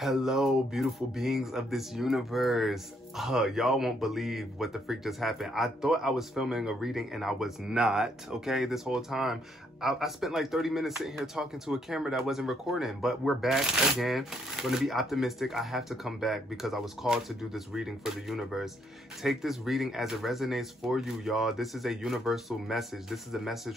Hello, beautiful beings of this universe. Uh, y'all won't believe what the freak just happened. I thought I was filming a reading and I was not, okay, this whole time. I, I, spent like 30 minutes sitting here talking to a camera that wasn't recording, but we're back again. Going to be optimistic. I have to come back because I was called to do this reading for the universe. Take this reading as it resonates for you, y'all. This is a universal message. This is a message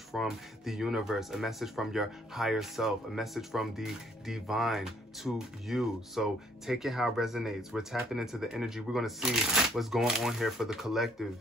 from the universe, a message from your higher self, a message from the divine to you. So take it how it resonates. We're tapping into the energy. We're going to see what's going on here for the collective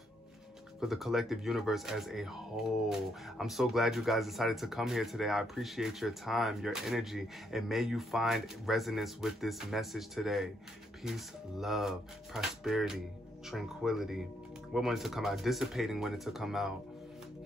for the collective universe as a whole. I'm so glad you guys decided to come here today. I appreciate your time, your energy, and may you find resonance with this message today. Peace, love, prosperity, tranquility. What wanted to come out? Dissipating wanted to come out.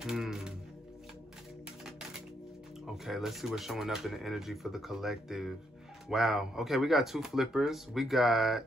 Hmm. Okay, let's see what's showing up in the energy for the collective. Wow. Okay, we got two flippers. We got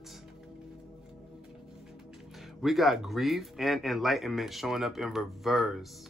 we got grief and enlightenment showing up in reverse.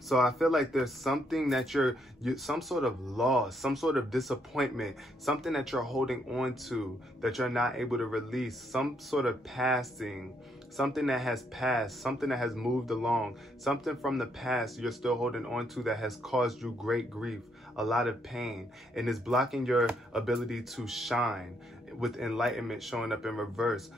So I feel like there's something that you're, you, some sort of loss, some sort of disappointment, something that you're holding on to that you're not able to release, some sort of passing, something that has passed, something that has moved along, something from the past you're still holding on to that has caused you great grief, a lot of pain, and is blocking your ability to shine with enlightenment showing up in reverse.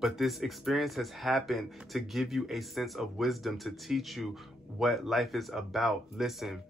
But this experience has happened to give you a sense of wisdom, to teach you what life is about. Listen,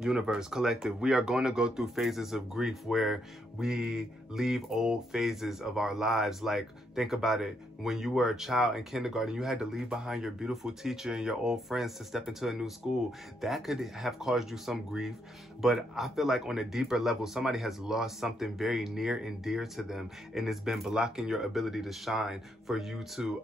universe, collective, we are going to go through phases of grief where we leave old phases of our lives. Like, think about it. When you were a child in kindergarten, you had to leave behind your beautiful teacher and your old friends to step into a new school. That could have caused you some grief. But I feel like on a deeper level, somebody has lost something very near and dear to them, and it's been blocking your ability to shine for you to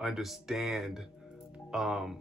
understand. Um,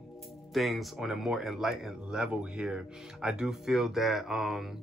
things on a more enlightened level here. I do feel that um,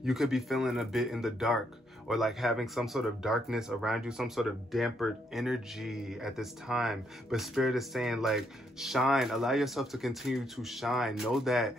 you could be feeling a bit in the dark or like having some sort of darkness around you, some sort of dampered energy at this time. But Spirit is saying, like, shine, allow yourself to continue to shine. Know that,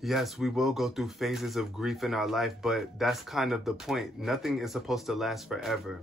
yes, we will go through phases of grief in our life, but that's kind of the point. Nothing is supposed to last forever.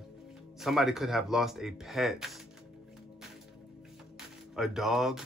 Somebody could have lost a pet a dog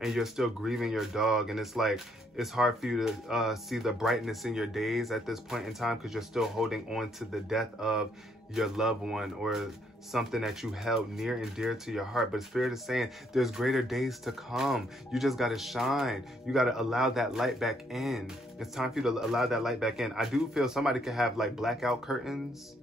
and you're still grieving your dog and it's like it's hard for you to uh, see the brightness in your days at this point in time because you're still holding on to the death of your loved one or something that you held near and dear to your heart. But Spirit is saying there's greater days to come. You just got to shine. You got to allow that light back in. It's time for you to allow that light back in. I do feel somebody could have like blackout curtains.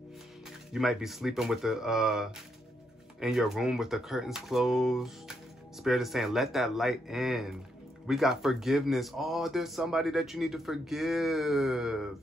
You might be sleeping with the uh, in your room with the curtains closed. Spirit is saying, let that light in. We got forgiveness. Oh, there's somebody that you need to forgive.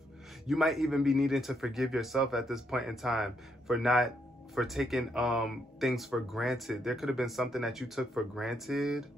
You might even be needing to forgive yourself at this point in time for not for taking um things for granted. There could have been something that you took for granted.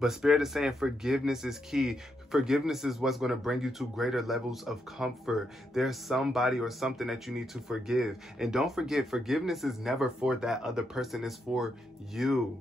But Spirit is saying forgiveness is key. Forgiveness is what's going to bring you to greater levels of comfort. There's somebody or something that you need to forgive. And don't forget, forgiveness is never for that other person, it's for you.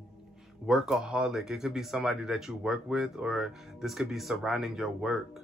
Workaholic. It could be somebody that you work with, or this could be surrounding your work.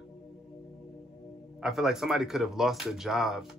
I feel like somebody could have lost a job.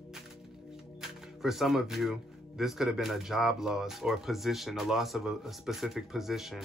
For some of you, this could have been a job loss or a position, a loss of a, a specific position.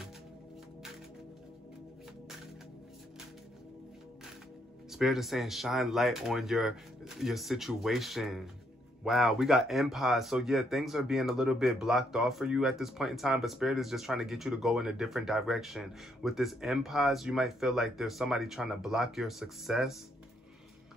Spirit is saying shine light on your your situation. Wow, we got empire. So yeah, things are being a little bit blocked off for you at this point in time, but spirit is just trying to get you to go in a different direction. With this empires, you might feel like there's somebody trying to block your success.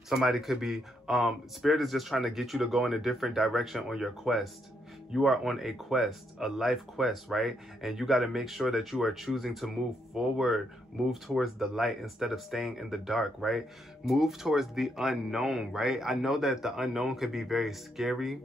Somebody could be, um, spirit is just trying to get you to go in a different direction on your quest you are on a quest, a life quest, right? And you got to make sure that you are choosing to move forward, move towards the light instead of staying in the dark, right? Move towards the unknown, right? I know that the unknown could be very scary.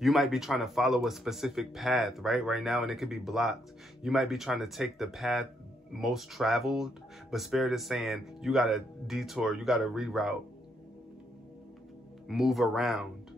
You might be trying to follow a specific path, right? Right now, and it could be blocked. You might be trying to take the path most traveled, but Spirit is saying you got to detour, you got to reroute, move around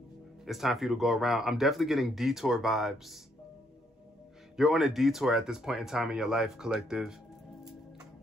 it's time for you to go around. I'm definitely getting detour vibes. You're on a detour at this point in time in your life, collective.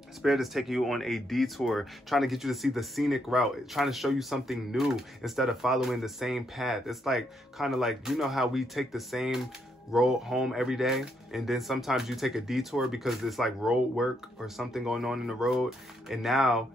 Spirit is taking you on a detour, trying to get you to see the scenic route, trying to show you something new instead of following the same path. It's like kind of like, you know how we take the same road home every day and then sometimes you take a detour because there's like road work or something going on in the road and now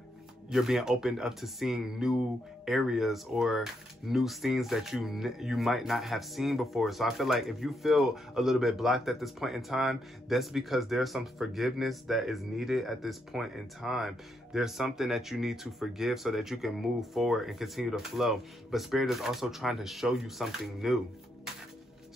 you're being opened up to seeing new areas or new scenes that you you might not have seen before. So I feel like if you feel a little bit blocked at this point in time, that's because there's some forgiveness that is needed at this point in time. There's something that you need to forgive so that you can move forward and continue to flow. But Spirit is also trying to show you something new.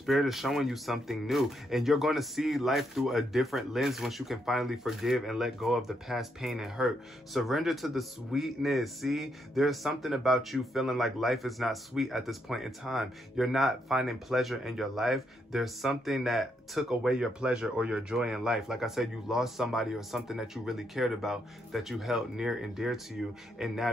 Spirit is showing you something new. And you're going to see life through a different lens once you can finally forgive and let go of the past pain and hurt. Surrender to the sweetness. See, there's something about you feeling like life is not sweet at this point in time. You're not finding pleasure in your life. There's something that took away your pleasure or your joy in life. Like I said, you lost somebody or something that you really cared about that you held near and dear to you. And now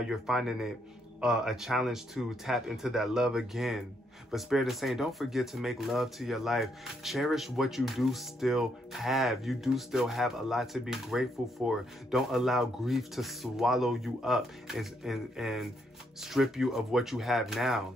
you're finding it uh, a challenge to tap into that love again but Spirit is saying, don't forget to make love to your life. Cherish what you do still have. You do still have a lot to be grateful for. Don't allow grief to swallow you up and, and, and strip you of what you have now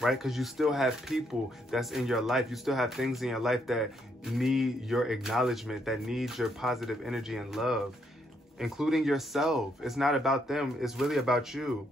right? Because you still have people that's in your life. You still have things in your life that need your acknowledgement, that need your positive energy and love, including yourself. It's not about them, it's really about you.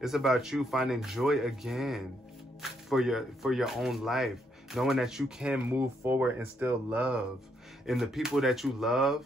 It's about you finding joy again for your for your own life knowing that you can move forward and still love. And the people that you love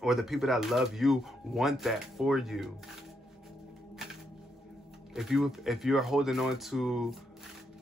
or the people that love you want that for you. If you if you're holding on to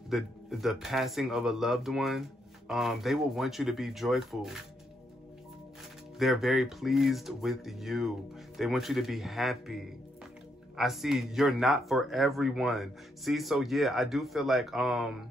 the the passing of a loved one um, they will want you to be joyful. They're very pleased with you. They want you to be happy I see you're not for everyone. See, so yeah, I do feel like um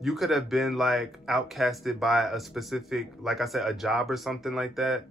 you could have been like outcasted by a specific, like I said, a job or something like that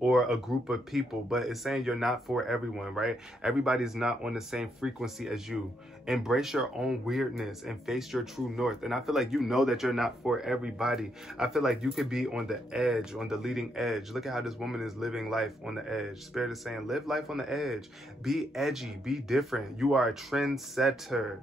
or a group of people, but it's saying you're not for everyone, right? Everybody's not on the same frequency as you. Embrace your own weirdness and face your true north. And I feel like you know that you're not for everybody. I feel like you could be on the edge, on the leading edge. Look at how this woman is living life on the edge. Spirit is saying, live life on the edge. Be edgy, be different. You are a trendsetter.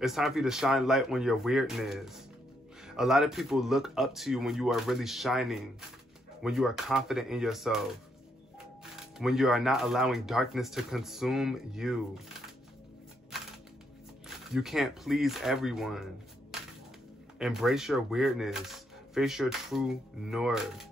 It's time for you to shine light on your weirdness. A lot of people look up to you when you are really shining, when you are confident in yourself, when you are not allowing darkness to consume you. You can't please everyone. Embrace your weirdness. Face your true north.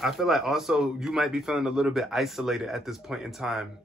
I feel like also you might be feeling a little bit isolated at this point in time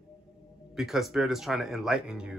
because Spirit is trying to enlighten you.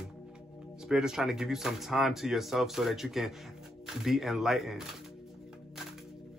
Spirit is trying to give you some time to yourself so that you can be enlightened.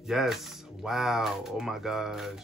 Yes. Wow. Oh my gosh.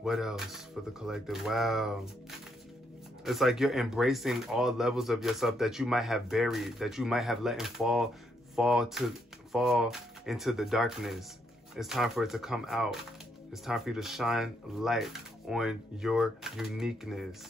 What else for the collective? Wow. It's like you're embracing all levels of yourself that you might have buried, that you might have let fall, fall to fall into the darkness. It's time for it to come out. It's time for you to shine light on your uniqueness.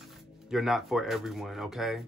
You're not for everyone, okay?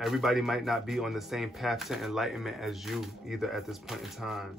Everybody might not be on the same path to enlightenment as you either at this point in time.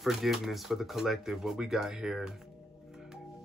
Forgiveness for the collective, what we got here.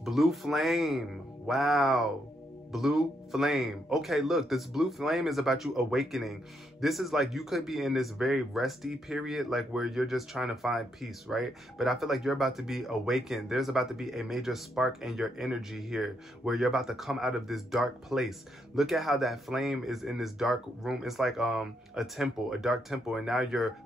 Blue flame, wow. Blue flame. Okay, look, this blue flame is about you awakening. This is like you could be in this very resty period, like where you're just trying to find peace, right? But I feel like you're about to be awakened. There's about to be a major spark in your energy here where you're about to come out of this dark place. Look at how that flame is in this dark room. It's like um a temple, a dark temple, and now you're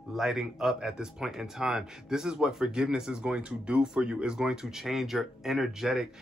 lighting up at this point in time. This is what forgiveness is going to do for you. Is going to change your energetic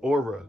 aura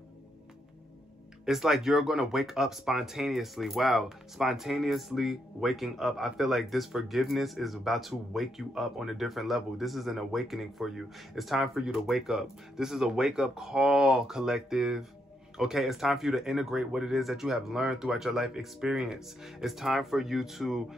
it's like you're going to wake up spontaneously. Wow, spontaneously waking up. I feel like this forgiveness is about to wake you up on a different level. This is an awakening for you. It's time for you to wake up. This is a wake up call, collective. Okay, it's time for you to integrate what it is that you have learned throughout your life experience. It's time for you to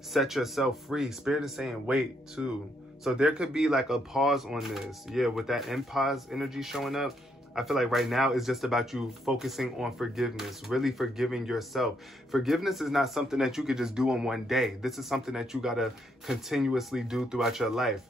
set yourself free. Spirit is saying, wait, too. So there could be like a pause on this. Yeah, with that end pause energy showing up, I feel like right now it's just about you focusing on forgiveness, really forgiving yourself. Forgiveness is not something that you could just do in one day. This is something that you got to continuously do throughout your life.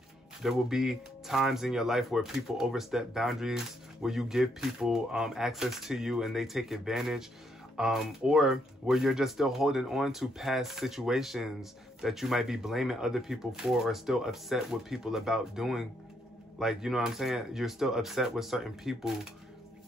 There will be times in your life where people overstep boundaries, where you give people um, access to you and they take advantage, um, or where you're just still holding on to past situations that you might be blaming other people for or still upset with people about doing like, you know what I'm saying? You're still upset with certain people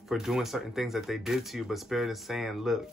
for doing certain things that they did to you, but Spirit is saying, look,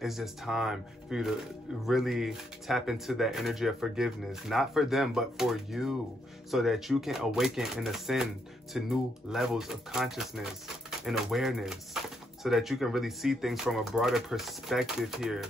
it's just time for you to really tap into that energy of forgiveness, not for them, but for you, so that you can awaken and ascend to new levels of consciousness and awareness, so that you can really see things from a broader perspective here.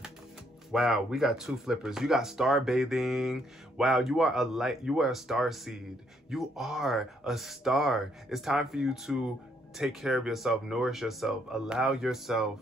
Wow, we got two flippers. You got star bathing. Wow, you are a light, you are a star seed. You are a star. It's time for you to take care of yourself, nourish yourself, allow yourself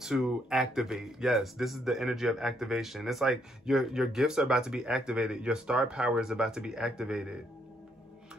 to activate. Yes, this is the energy of activation. It's like your your gifts are about to be activated. Your star power is about to be activated.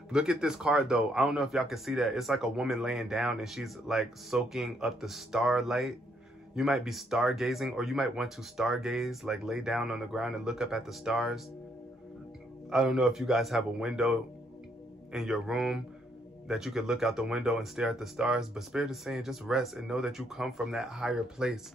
Look at this card though. I don't know if y'all can see that. It's like a woman laying down and she's like soaking up the starlight you might be stargazing or you might want to stargaze, like lay down on the ground and look up at the stars. I don't know if you guys have a window in your room that you could look out the window and stare at the stars, but Spirit is saying just rest and know that you come from that higher place.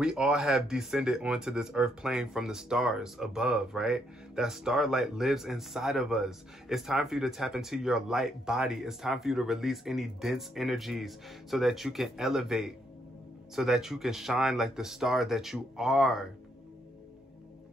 We all have descended onto this earth plane from the stars above, right? That starlight lives inside of us. It's time for you to tap into your light body. It's time for you to release any dense energies so that you can elevate, so that you can shine like the star that you are.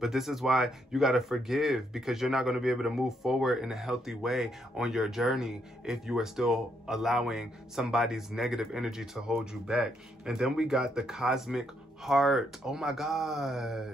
But this is why you got to forgive because you're not going to be able to move forward in a healthy way on your journey if you are still allowing somebody's negative energy to hold you back. And then we got the cosmic heart. Oh my gosh.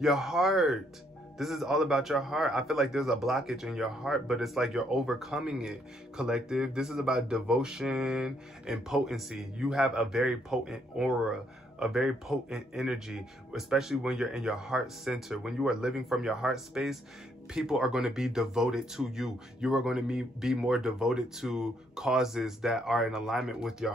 Your heart. This is all about your heart. I feel like there's a blockage in your heart, but it's like you're overcoming it, collective. This is about devotion and potency. You have a very potent aura, a very potent energy, especially when you're in your heart center. When you are living from your heart space, people are going to be devoted to you. You are going to be, be more devoted to causes that are in alignment with your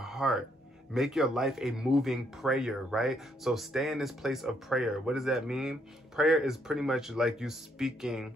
heart. Make your life a moving prayer, right? So stay in this place of prayer. What does that mean? Prayer is pretty much like you speaking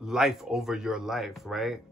life over your life, right?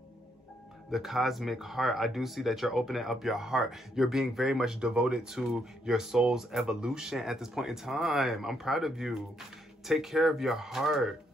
the cosmic heart. I do see that you're opening up your heart. You're being very much devoted to your soul's evolution at this point in time. I'm proud of you. Take care of your heart.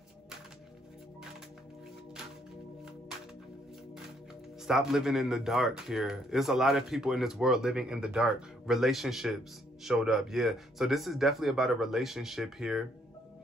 Stop living in the dark here. There's a lot of people in this world living in the dark. Relationships showed up, yeah. So this is definitely about a relationship here.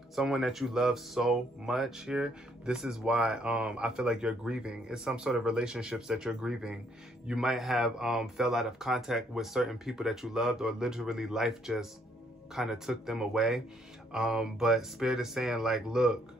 Someone that you love so much here. This is why um, I feel like you're grieving. It's some sort of relationships that you're grieving. You might have um, fell out of contact with certain people that you loved or literally life just kind of took them away. Um, but Spirit is saying like, look,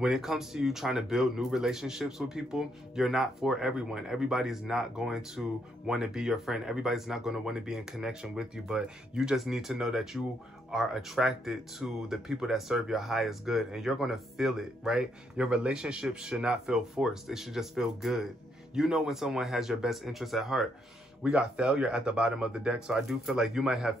when it comes to you trying to build new relationships with people, you're not for everyone. Everybody's not going to want to be your friend. Everybody's not going to want to be in connection with you, but you just need to know that you are attracted to the people that serve your highest good and you're going to feel it, right? Your relationships should not feel forced. They should just feel good. You know when someone has your best interest at heart. We got failure at the bottom of the deck. So I do feel like you might have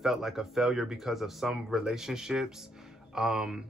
felt like a failure because of some relationships. Um,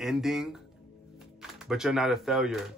ending, but you're not a failure.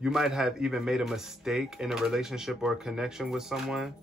You might have even made a mistake in a relationship or a connection with someone.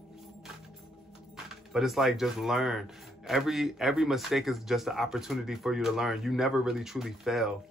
But it's like just learn. Every every mistake is just an opportunity for you to learn. You never really truly fail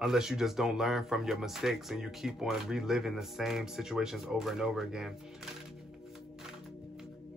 unless you just don't learn from your mistakes and you keep on reliving the same situations over and over again.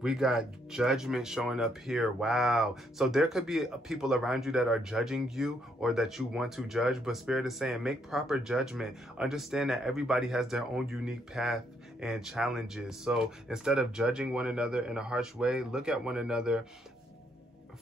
We got judgment showing up here. Wow. So there could be uh, people around you that are judging you or that you want to judge, but Spirit is saying make proper judgment. Understand that everybody has their own unique path and challenges. So instead of judging one another in a harsh way, look at one another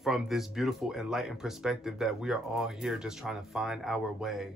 from this beautiful enlightened perspective that we are all here just trying to find our way.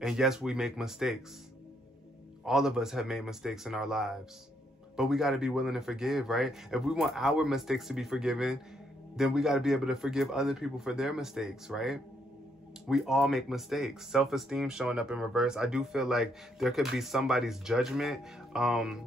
And yes, we make mistakes. All of us have made mistakes in our lives. But we got to be willing to forgive, right? If we want our mistakes to be forgiven, then we got to be able to forgive other people for their mistakes, right? We all make mistakes. Self esteem showing up in reverse. I do feel like there could be somebody's judgment um,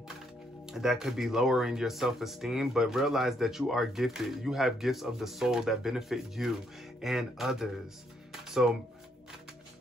that could be lowering your self esteem, but realize that you are gifted. You have gifts of the soul that benefit you and others. So,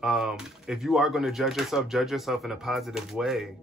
um, if you are going to judge yourself, judge yourself in a positive way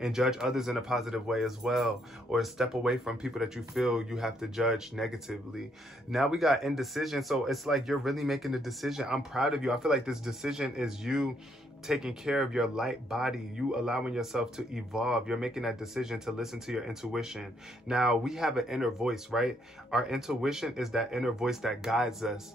and judge others in a positive way as well or step away from people that you feel you have to judge negatively now we got indecision so it's like you're really making the decision i'm proud of you i feel like this decision is you taking care of your light body, you allowing yourself to evolve. You're making that decision to listen to your intuition. Now, we have an inner voice, right? Our intuition is that inner voice that guides us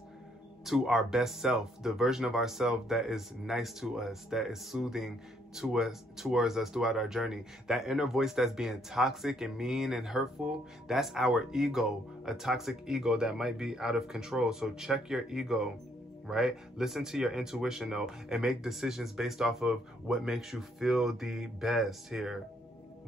to our best self, the version of ourselves that is nice to us, that is soothing, to us towards us throughout our journey. That inner voice that's being toxic and mean and hurtful, that's our ego, a toxic ego that might be out of control. So check your ego, right? Listen to your intuition though and make decisions based off of what makes you feel the best here.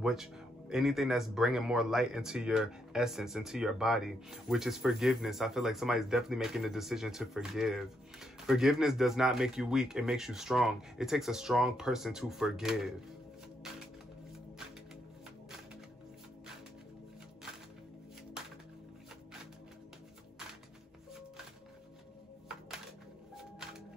Which anything that's bringing more light into your essence, into your body, which is forgiveness. I feel like somebody's definitely making the decision to forgive. Forgiveness does not make you weak, it makes you strong. It takes a strong person to forgive.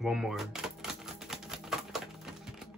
One more.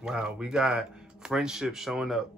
Wow, we got friendship showing up.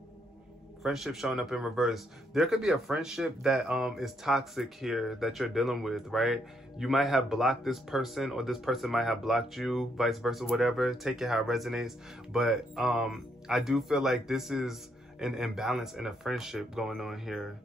Friendship showing up in reverse. There could be a friendship that um is toxic here that you're dealing with, right? You might have blocked this person or this person might have blocked you vice versa whatever. Take it how it resonates. But um i do feel like this is an imbalance in a friendship going on here.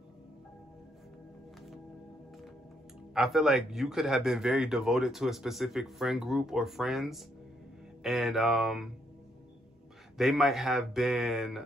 I feel like you could have been very devoted to a specific friend group or friends. And um they might have been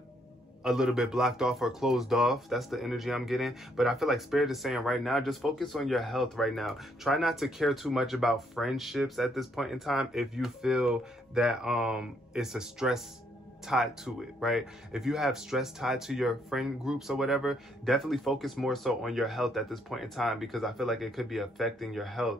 a little bit blocked off or closed off. That's the energy I'm getting. But I feel like Spirit is saying right now, just focus on your health right now. Try not to care too much about friendships at this point in time if you feel that um it's a stress tied to it, right? If you have stress tied to your friend groups or whatever, definitely focus more so on your health at this point in time because I feel like it could be affecting your health.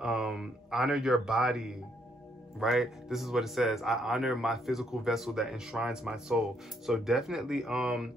Um, honor your body, right? This is what it says. I honor my physical vessel that enshrines my soul. So definitely um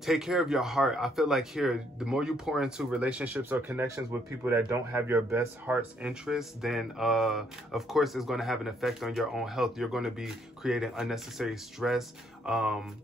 take care of your heart. I feel like here, the more you pour into relationships or connections with people that don't have your best heart's interest then uh of course it's going to have an effect on your own health. You're going to be creating unnecessary stress, um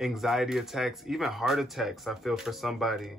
anxiety attacks, even heart attacks, I feel for somebody.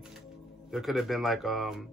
There could have been like um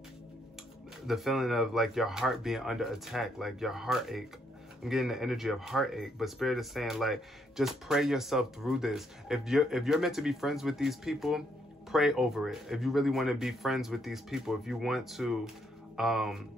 the feeling of like your heart being under attack, like your heartache. I'm getting the energy of heartache, but spirit is saying like just pray yourself through this. If you're if you're meant to be friends with these people, pray over it. If you really want to be friends with these people, if you want to um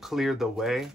clear the way.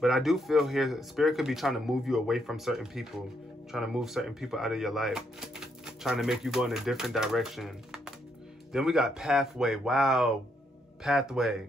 But I do feel here spirit could be trying to move you away from certain people, trying to move certain people out of your life, trying to make you go in a different direction. Then we got pathway. Wow, pathway.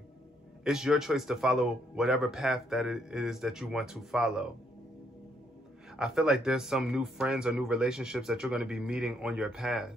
It's your choice to follow whatever path that it is that you want to follow. I feel like there's some new friends or new relationships that you're going to be meeting on your path.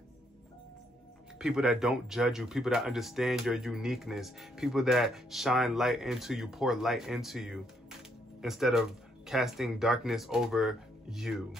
People that don't judge you, people that understand your uniqueness, people that shine light into you, pour light into you, instead of casting darkness over you.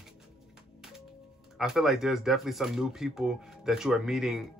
I feel like there's definitely some new people that you are meeting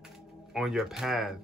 on your path.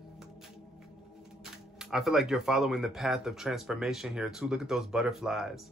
I feel like you're following the path of transformation here too. Look at those butterflies.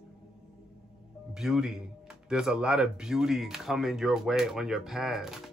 Beauty. There's a lot of beauty coming your way on your path.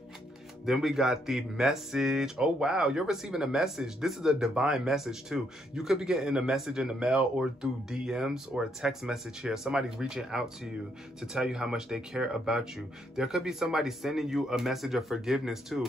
Then we got the message. Oh, wow. You're receiving a message. This is a divine message, too. You could be getting a message in the mail or through DMs or a text message here. Somebody's reaching out to you to tell you how much they care about you. There could be somebody sending you a message of forgiveness, too.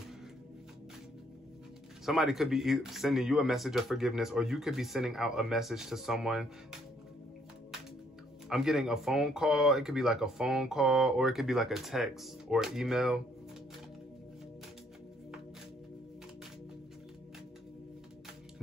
Somebody could be sending you a message of forgiveness or you could be sending out a message to someone. I'm getting a phone call. It could be like a phone call or it could be like a text or email.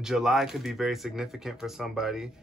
July could be very significant for somebody.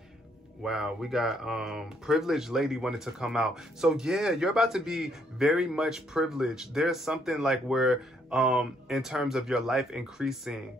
Wow, we got um privileged lady wanted to come out. So yeah, you're about to be very much privileged. There's something like where um in terms of your life increasing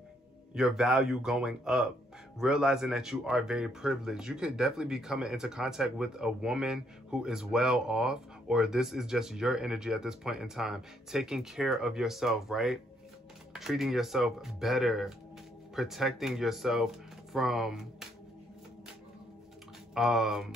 your value going up realizing that you are very privileged. You can definitely be coming into contact with a woman who is well off, or this is just your energy at this point in time. Taking care of yourself, right? Treating yourself better, protecting yourself from um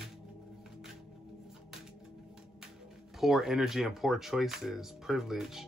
poor energy and poor choices, privilege,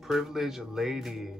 privilege lady.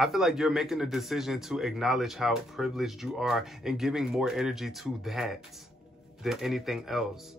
I feel like you're making a decision to acknowledge how privileged you are and giving more energy to that than anything else.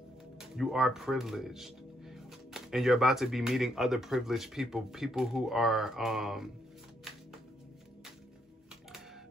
You are privileged. And you're about to be meeting other privileged people, people who are um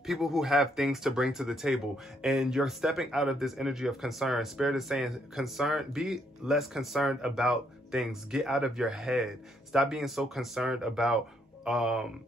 people who have things to bring to the table and you're stepping out of this energy of concern spirit is saying concern be less concerned about things get out of your head stop being so concerned about um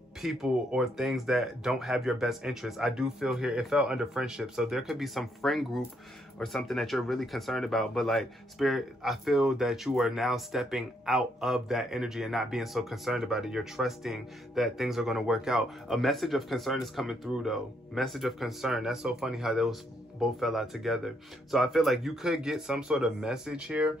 people or things that don't have your best interest. I do feel here it fell under friendship. So there could be some friend group or something that you're really concerned about. But like spirit, I feel that you are now stepping out of that energy and not being so concerned about it. You're trusting that things are going to work out. A message of concern is coming through though. Message of concern. That's so funny how those both fell out together. So I feel like you could get some sort of message here.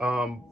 Um,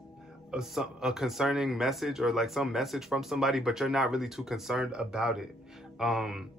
a, a, concerning message or like some message from somebody, but you're not really too concerned about it. Um,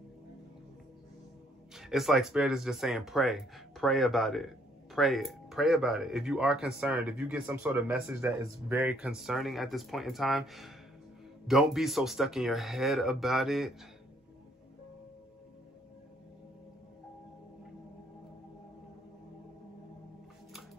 it's like spirit is just saying, pray, pray about it, pray it, pray about it. If you are concerned, if you get some sort of message that is very concerning at this point in time, don't be so stuck in your head about it.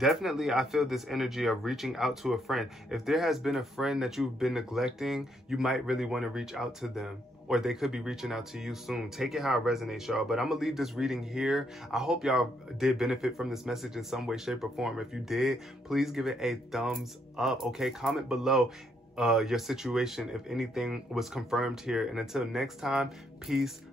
Definitely I feel this energy of reaching out to a friend. If there has been a friend that you've been neglecting, you might really want to reach out to them or they could be reaching out to you soon. Take it how it resonates, y'all. But I'm gonna leave this reading here. I hope y'all did benefit from this message in some way, shape, or form. If you did, please give it a thumbs up. Okay, comment below uh, your situation if anything was confirmed here. And until next time, peace,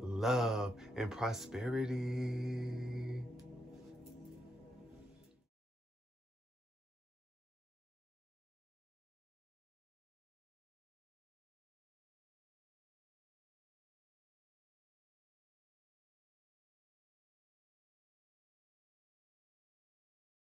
love, and prosperity.